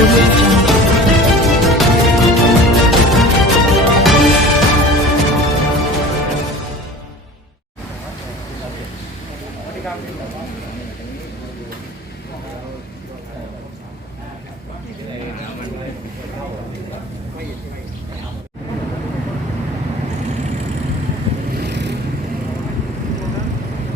Audio Jungle.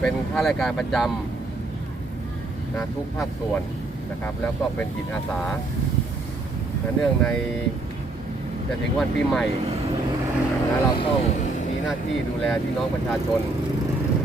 เป็นข้าราชการประจำนะทุกภาคส่วนนะครับ แล้วก็เป็นจิตอาสาเนื่องในจะถึงวันปีใหม่นะเราต้องมีหน้าที่ดูแลพี่น้องประชาชน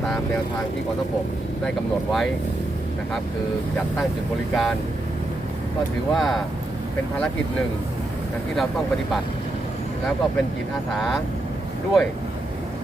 ตามแนวทางที่กองทัพบกได้กำหนดไว้นะครับ คือจัดตั้งจุดบริการ ก็ถือว่าเป็นภารกิจหนึ่งที่เราต้องปฏิบัติ แล้วก็เป็นจิตอาสาด้วย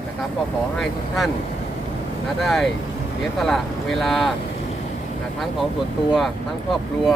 นะครับ ก็ขอให้ทุกท่าน นะได้เสียสละเวลานะทั้งของส่วนตัวทั้งครอบครัว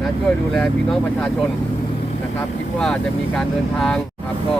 นะช่วยดูแลพี่น้องประชาชนนะครับคิดว่าจะมีการเดินทางครับก็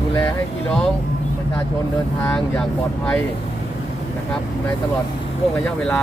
ดูแลให้พี่น้องประชาชนเดินทางอย่างปลอดภัยนะครับ ในตลอดช่วงระยะเวลา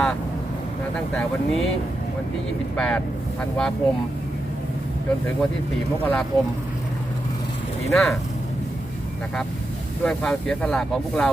นะตั้งแต่วันนี้วันที่ 28 ธันวาคม จนถึงวันที่ 4 มกราคมปีหน้านะครับ ด้วยความเสียสละของพวกเรา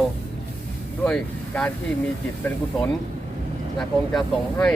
ด้วยการที่มีจิตเป็นกุศลนะคงจะส่งให้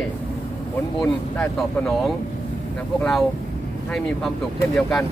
ผลบุญได้ตอบสนองนะพวกเราให้มีความสุขเช่นเดียวกัน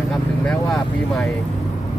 นะครับ ถึงแม้ว่าปีใหม่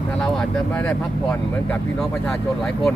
นะเราอาจจะไม่ได้พักผ่อนเหมือนกับพี่น้องประชาชนหลายคน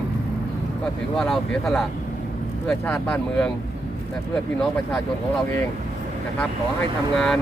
ก็ถือว่าเราเสียสละเพื่อชาติบ้านเมืองและเพื่อพี่น้องประชาชนของเราเองนะครับ ขอให้ทำงาน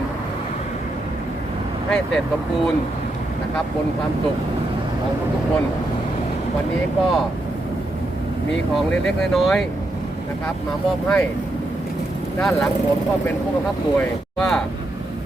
ให้เสร็จสมบูรณ์นะครับบนความสุขของทุกๆคน วันนี้ก็ มีของเล็กๆน้อยๆนะครับ มามอบให้ ด้านหลังผมก็เป็นผู้บังคับหน่วยว่า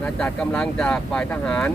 นะจัดกำลังจากฝ่ายทหาร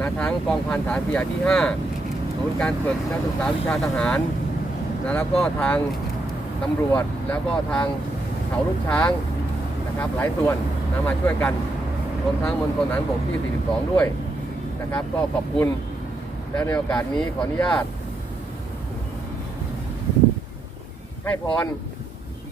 นะทั้งกองพันฐานพิยาที่5ศูนย์การฝึกนักศึกษาวิชาทหารนะแล้วก็ทางตำรวจแล้วก็ทางเขาลูกช้างนะครับหลายส่วนนะมาช่วยกันรวมทั้งมณฑลฐานบกที่ 42 ด้วยนะครับ ก็ขอบคุณและในโอกาสนี้ขออนุญาต ให้พร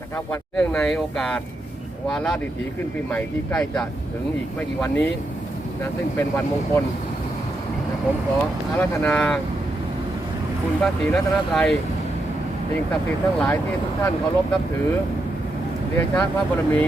นะครับวันเนื่องในโอกาสวาระดิถีขึ้นปีใหม่ที่ใกล้จะถึงอีกไม่กี่วันนี้นะซึ่งเป็นวันมงคลนะผมขออารัธนา คุณพระศรีรัตนตรัยสิ่งศักดิ์สิทธิ์ทั้งหลายที่ทุกท่านเคารพนับถือเรียชะพระบรมี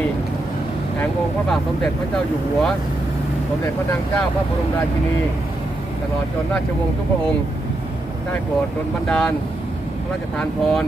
แห่งองค์พระบาทสมเด็จพระเจ้าอยู่หัว สมเด็จพระนางเจ้าพระบรมราชินี ตลอดจนราชวงศ์ทุกพระองค์ ได้โปรดดลบันดาล พระราชทานพร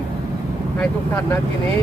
ให้ทุกท่านณที่นี้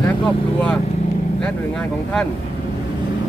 และครอบครัวและหน่วยงานของท่าน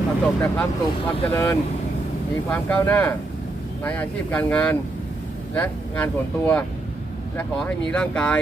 ประสบแต่ความสุขความเจริญ มีความก้าวหน้าในอาชีพการงาน และงานส่วนตัว และขอให้มีร่างกาย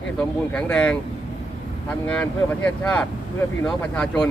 ที่สมบูรณ์แข็งแรงทำงานเพื่อประเทศชาติเพื่อพี่น้องประชาชน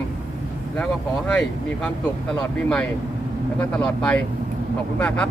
แล้วก็ขอให้มีความสุขตลอดปีใหม่ แล้วก็ตลอดไปขอบคุณมากครับ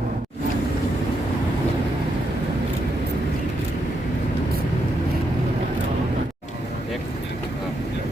เอ็ก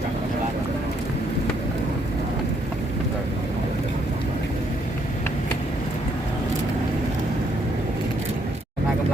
จากพ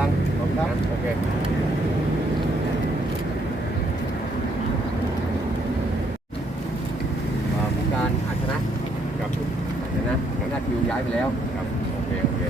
ลัง นายกำลังครับ โอเคเอ่อผู้การอาชนะครับอาชนะหัวหน้าทีมย้ายไปแล้ว ครับ โอเค โอเค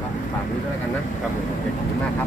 ครับฝากนี้ด้วยแล้วกันนะ ครับผมโอเคขอบคุณมากครับ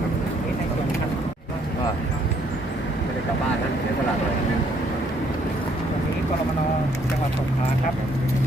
ก็ไม่ได้กลับบ้านนะเสียสละหน่อยนึงวันนี้กรมนจังหวัดสงขลาครับ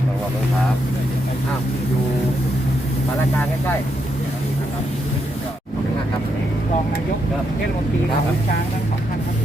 ต้องรอลงครับอ้าวอยู่สารกลารใกล้ๆนะครับขอบคุณมากครับ รองนายกเทศมนตรีครับของช้างทั้งสองท่านครับ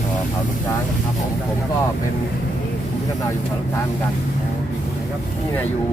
เอ่อเขาลูกช้างครับผมผมก็เป็นผู้พิจารณาอยู่เขาลูกช้างเหมือนกันครับนี่เนี่ยอยู่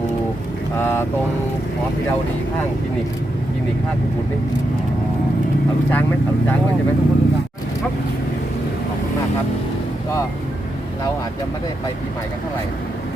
เอ่อตรงหอพิดาวดีข้างคลินิกคลินิกข้างกุกุดนี่เขารู้ช้างไหมเขารู้ช้างไหมใช่ไหมทุกคนรู้ช้างครับขอบคุณมากครับ ก็เราอาจจะไม่ได้ไปปีใหม่กันเท่าไหร่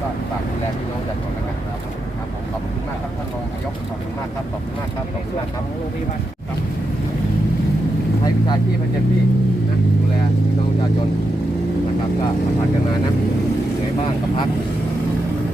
ก็ฝากดูแลพี่น้องจากก่อนแล้วกันครับครับผมขอบคุณมากครับท่านรองนายกขอบคุณมากครับขอบคุณมากครับขอบในคุณส่วนมากขครัอบ งโรงพยาบาลครับ ใช้วิชาชีพเป็นเต็มที่นะดูแลพี่น้องประชาชนนะครับก็สัมผัสกันมานะเหนื่อยบ้างก็พัก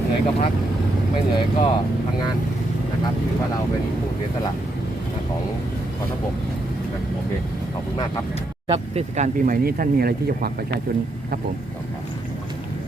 เหนื่อยก็พัก ไม่เหนื่อยก็ทำงานนะครับถือว่าเราเป็นผู้เสียสละของกองทัพบกนะโอเคขอบคุณมากครับ ครับเทศกาลปีใหม่นี้ท่านมีอะไรที่จะฝากประชาชนครับผม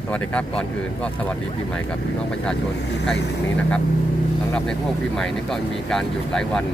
สวัสดีครับก่อนอื่นก็สวัสดีปีใหม่กับพี่น้องประชาชนที่ใกล้ถึงนี้นะครับสำหรับในช่วงปีใหม่นี้ก็มีการหยุดหลายวัน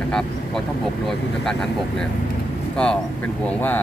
นะครับกองทัพบกโดยผู้จัดการฐานบกเนี่ย ก็เป็นห่วงว่า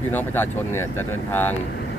พี่น้องประชาชนเนี่ยจะเดินทาง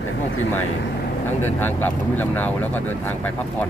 ในช่วงปีใหม่ ทั้งเดินทางกลับภูมิลำเนาแล้วก็เดินทางไปพักผ่อน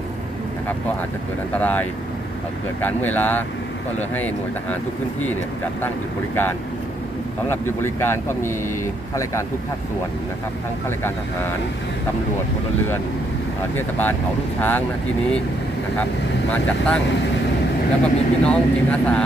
นะครับ ก็อาจจะเกิดอันตรายเกิดการเมื่อยล้า ก็เลยให้หน่วยทหารทุกพื้นที่เนี่ยจัดตั้งจุดบริการสำหรับจุดบริการก็มีข้าราชการทุกภาคส่วนนะครับ ทั้งข้าราชการทหารตำรวจพลเรือนเอ่อเทศบาลเขาลูกช้างนะที่นี้นะครับ มาจัดตั้ง แล้วก็มีพี่น้องจิตอาสา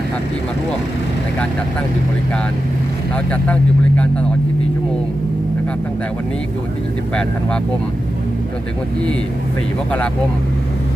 นะครับที่มาร่วม ในการจัดตั้งจุดบริการ เราจัดตั้งจุดบริการตลอด 24 ชั่วโมงนะครับ ตั้งแต่วันนี้คือวันที่ 28 ธันวาคม จนถึงวันที่ 4 มกราคม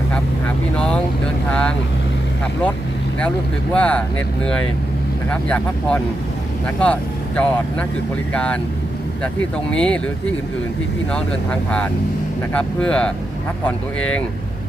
นะครับ หากพี่น้องเดินทางขับรถแล้วรู้สึกว่าเหน็ดเหนื่อยนะครับ อยากพักผ่อนแล้วก็จอดณจุดบริการจะที่ตรงนี้หรือที่อื่น ๆ ที่พี่น้องเดินทางผ่านนะครับ เพื่อพักผ่อนตัวเอง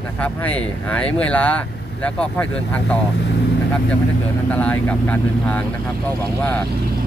นะครับ ให้หายเมื่อยล้าแล้วก็ค่อยเดินทางต่อ นะครับจะไม่ได้เกิดอันตรายกับการเดินทางนะครับ ก็หวังว่า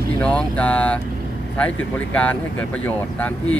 พี่น้องจะใช้จุดบริการให้เกิดประโยชน์ ตามที่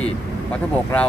กองทพบกเรา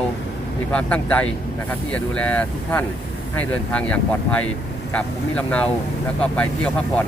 มีความตั้งใจนะครับ ที่จะดูแลทุกท่านให้เดินทางอย่างปลอดภัยกลับภูมิลำเนา แล้วก็ไปเที่ยวพักผ่อน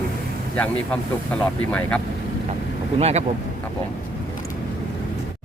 อย่างมีความสุขตลอดปีใหม่ครับขอบคุณมากครับผมครับผม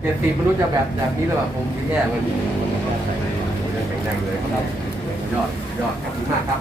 เจ็ดสิบมนุษย์จะแบบแบบนี้หรือเปล่าผมจะแย่มันเรื่องแข็งแรงเลยครับยอดยอดขอบคุณมากครับ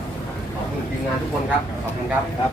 ขอบคุณทีมงานทุกคนครับขอบคุณครับ